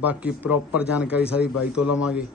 ਬਾਕੀ ਪ੍ਰੋਪਰ ਜਾਣਕਾਰੀ ਸਾਰੀ ਬਾਈ ਤੋਂ ਲਵਾਂਗੇ।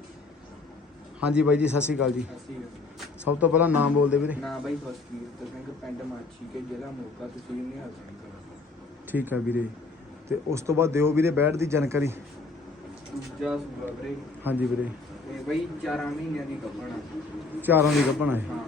ਹਾਂਜੀ ਬਾਈ ਜੀ ਸਤਿ ਸ਼੍ਰੀ ਅਕਾਲ ਜੀ। ਸਭ ਤੋਂ ਪਹਿਲਾਂ ਨਾਮ ਬੋਲਦੇ ਵੀਰੇ। ਨਾ ਬਾਈ ਹਸਪੀਰ ਸਿੰਘ ਪਿੰਡ ਮਾਛੀ ਕੇ ਜ਼ਿਲ੍ਹਾ ਮੋਗਾ ਤਹਿਸੀਲ ਨਿਹਾਲ ਸਿੰਘ ਠੀਕ ਹੈ ਵੀਰੇ। ਤੇ ਉਸ ਤੋਂ ਬਾਅਦ ਦਿਓ ਵੀਰੇ ਬੈਠ ਦੀ ਜਾਣਕਾਰੀ। ਦੂਜਾ ਸੂਆ ਵੀਰੇ। ਹਾਂਜੀ ਵੀਰੇ। ਤੇ ਬਾਈ 4 ਮਹੀਨਿਆਂ ਦੀ ਗੱਭਣਾ ਚਾਰਾਂ ਦੀ ਗੱਭਣਾ ਹੈ ਹਾਂ।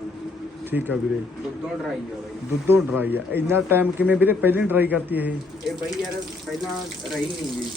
ਠੀਕ ਹੈ ਵੀਰੇ। ਦੁੱਧੋਂ ਡਰਾਈ ਆ ਬਾਈ। ਦੁੱਧੋਂ ਡਰਾਈ ਆ। ਇੰਨਾ ਟਾਈਮ ਕਿਵੇਂ ਵੀਰੇ? ਪਹਿਲਾਂ ਡਰਾਈ ਕਰਤੀ ਇਹ। ਇਹ ਬਾਈ ਯਾਰ ਪਹਿਲਾਂ ਰਹੀ ਨਹੀਂ ਜੀ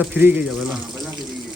ਤਾਂ ਫਰੀ ਗਈ ਆ ਪਹਿਲਾਂ। ਹਾਂ ਪਹਿਲਾਂ ਫਰੀ ਗਈ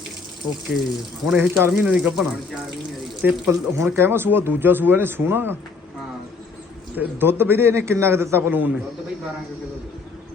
ਓਕੇ ਹੁਣ ਇਹ 4 ਮਹੀਨੇ ਦੀ ਗੱਭਣਾ ਹੁਣ 4 ਮਹੀਨਿਆਂ ਦੀ ਤੇ ਪਲ- ਹੁਣ ਕਹਿਵਾ ਸੂਆ ਦੂਜਾ ਸੂਆ ਨੇ ਸੋਹਣਾ। ਹਾਂ। ਤੇ ਦੁੱਧ ਵੀਰੇ ਇਹਨੇ ਕਿੰਨਾ ਕੁ ਦਿੱਤਾ ਪਲੂਨ ਨੇ? ਦੁੱਧ ਬਾਈ 12 ਕਿਲੋ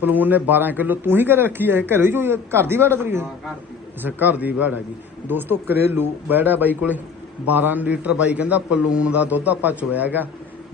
ਪਲੂਨ ਨੇ 12 ਕਿਲੋ। ਤੂੰ ਹੀ ਘਰੇ ਰੱਖੀ ਆ ਇਹ ਘਰੇ ਹੀ ਜੋ ਘਰ ਦੀ ਬਾੜਾ ਤੇਰੀ ਇਹ? ਹਾਂ ਘਰ ਦੀ। ਅੱਛਾ ਘਰ ਦੀ ਬਾੜ ਹੈਗੀ ਦੋਸਤੋ ਘਰੇਲੂ ਬੈੜਾ ਬਾਈ ਕੋਲੇ। 12 ਲੀਟਰ ਬਾਈ ਕਹਿੰਦਾ ਪਲੂਣ ਦਾ ਦੁੱਧ ਆਪਾਂ ਚੋਇਆ ਹੈਗਾ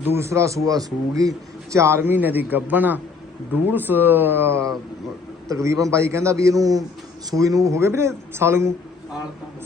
ਦੂਸਰਾ ਸੂਆ ਸੂਗੀ 4 ਮਹੀਨੇ ਦੀ ਗੱਭਣ ਡੂੜ ਤਕਰੀਬਨ ਬਾਈ ਕਹਿੰਦਾ ਵੀ ਇਹਨੂੰ ਸੂਈ ਨੂੰ ਹੋ ਗਏ ਵੀਰੇ ਸਾਲ ਨੂੰ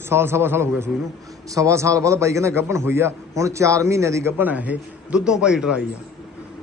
ਸਾਲ ਸਵਾ ਸਾਲ ਹੋ ਗਿਆ ਸੂਈ ਨੂੰ। ਸਵਾ ਸਾਲ ਬਾਅਦ ਬਾਈ ਕਹਿੰਦਾ ਗੱਭਣ ਹੋਈ ਆ। ਹੁਣ 4 ਮਹੀਨੇ ਦੀ ਗੱਭਣ ਆ ਇਹ। ਦੁੱਧੋਂ ਭਾਈ ਡਰਾਈ ਆ।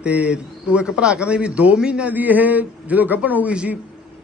ਤੇ ਤੂੰ ਇੱਕ ਭਰਾ ਕਹਿੰਦਾ ਵੀ 2 ਮਹੀਨਿਆਂ ਦੀ ਇਹ ਜਦੋਂ ਗੱਭਣ ਹੋ ਗਈ ਸੀ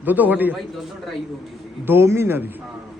ਦੁੱਧੋਂ ਫਟੀ ਬਾਈ ਦੁੱਧੋਂ ਡਰਾਈ ਹੋ ਗਈ ਸੀ 2 ਮਹੀਨਿਆਂ ਦੀ।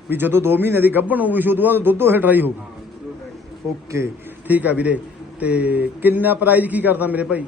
ਵੀ ਜਦੋਂ 2 ਮਹੀਨੇ ਦੀ ਗੱਭਣ ਹੋ ਗਈ ਸੀ ਉਦੋਂ ਬਾਅਦ ਦੁੱਧ ਉਹ ਡਰਾਈ ਹੋ ਗਈ। ਓਕੇ ਠੀਕ ਆ ਵੀਰੇ। ਤੇ ਕਿੰਨਾ ਪ੍ਰਾਈਜ਼ ਕੀ ਕਰਦਾ ਮੇਰੇ ਭਾਈ?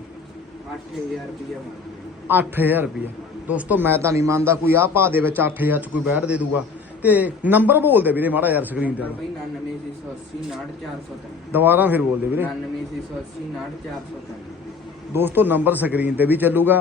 8000 ਰੁਪਇਆ ਮੰਗਦੇ 8000 ਰੁਪਏ ਦੋਸਤੋ ਮੈਂ ਤਾਂ ਨਹੀਂ ਮੰਨਦਾ ਕੋਈ ਆਹ ਭਾਅ ਦੇ ਵਿੱਚ 8000 ਚ ਕੋਈ ਬੈਠ ਦੇ ਦੂਗਾ। ਤੇ ਨੰਬਰ ਬੋਲ ਦੇ ਵੀਰੇ ਮਾੜਾ ਯਾਰ ਸਕਰੀਨ ਤੇ ਬਾਈ 99680 69403 ਦੁਬਾਰਾ ਫਿਰ ਬੋਲ ਦੇ ਵੀਰੇ। 99680 69403 ਦੋਸਤੋ ਨੰਬਰ ਸਕਰੀਨ ਤੇ ਵੀ ਚੱਲੂਗਾ।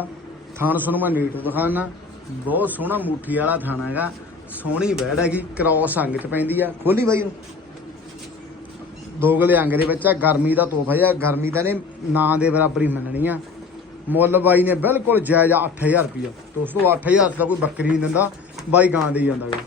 ਥਾਣ ਤੁਹਾਨੂੰ ਮੈਂ ਨੀਟ ਦਿਖਾਣਾ ਬਹੁਤ ਸੋਹਣਾ ਮੁੱਠੀ ਵਾਲਾ ਥਾਣਾ ਹੈਗਾ। ਸੋਹਣੀ ਬੈੜ ਹੈਗੀ ਕ੍ਰੋਸ ਅੰਗ ਚ ਪੈਂਦੀ ਆ। ਖੋਲੀ ਬਾਈ ਨੂੰ ਦੋਗਲੇ ਅੰਗ ਦੇ ਵਿੱਚ ਆ ਗਰਮੀ ਦਾ ਤੋਹਫਾ ਆ ਗਰਮੀ ਦਾ ਨੇ ਨਾਂ ਦੇ ਬਰਾਬਰ ਹੀ ਮੰਨਣੀ ਆ। ਮੁੱਲ ਬਾਈ ਨੇ ਬਿਲਕੁਲ ਜਾਇਜ਼ ਆ 8000 ਰੁਪਇਆ ਦੋਸਤੋ 8000 ਦਾ ਕੋਈ ਬੱਕਰੀ ਨਹੀਂ ਦਿੰਦਾ, ਬਾਈ ਗਾਂ ਦੇ ਹੀ ਜਾਂਦਾ ਗਾ।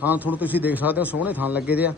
ਥਾਂ ਥੋੜਾ ਤੁਸੀਂ ਦੇਖ ਸਕਦੇ ਹੋ, ਸੋਹਣੇ ਥਾਂ ਲੱਗੇ ਦੇ ਆ।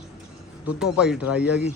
ਦੁੱਧੋਂ ਭਾਈ ਟਰਾਈ ਹੈਗੀ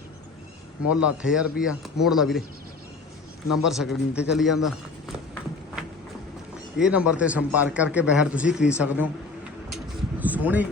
ਮੁੱਲ 8000 ਰੁਪਇਆ ਮੋੜ ਲਾ ਵੀਰੇ। ਨੰਬਰ ਸਕਰੀਨ ਤੇ ਚੱਲੀ ਜਾਂਦਾ। ਇਹ ਨੰਬਰ ਤੇ ਸੰਪਰਕ ਕਰਕੇ ਬਹਿਰ ਤੁਸੀਂ ਖਰੀਦ ਸਕਦੇ ਹੋ। ਸੋਹਣੀ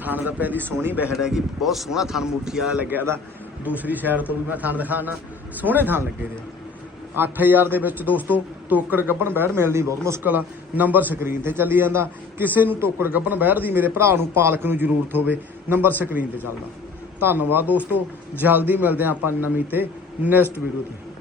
ਥਾਣ ਦਾ ਪੈਂਦੀ ਸੋਹਣੀ ਬਹਿੜ ਹੈਗੀ। ਬਹੁਤ ਸੋਹਣਾ ਥਣ ਮੁੱਠੀ ਵਾਲਾ ਲੱਗਿਆ ਇਹਦਾ। ਦੂਸਰੀ ਸਾਈਡ ਤੋਂ ਵੀ ਮੈਂ ਥਣ ਦਿਖਾਣਾ ਸੋਹਣੇ ਥਣ ਲੱਗੇ ਦੇ ਆ। 8000 ਦੇ ਵਿੱਚ ਦੋਸਤੋ, ਤੋਕੜ ਗੱਬਣ ਬਹਿੜ ਮਿਲਦੀ ਬਹੁਤ ਮੁਸ਼ਕਲ ਆ। ਨੰਬਰ ਸਕਰੀਨ ਤੇ ਚੱਲੀ ਜਾਂਦਾ। ਕਿਸੇ ਨੂੰ ਤੋਕੜ ਗੱਬਣ ਬਹਿੜ ਦੀ, ਮੇਰੇ ਭਰਾ ਨੂੰ ਪਾਲਕ ਨੂੰ ਜ਼ਰੂਰਤ ਹੋਵੇ, ਨੰਬਰ ਸਕਰੀਨ ਤੇ ਚੱਲਦਾ। ਧੰਨਵਾਦ ਦੋਸਤੋ, ਜਲਦੀ ਮਿਲਦੇ ਹਾਂ ਆਪਾਂ ਨਵੀਂ ਤੇ ਨੈਕਸਟ ਵੀਡੀਓ ਤੇ।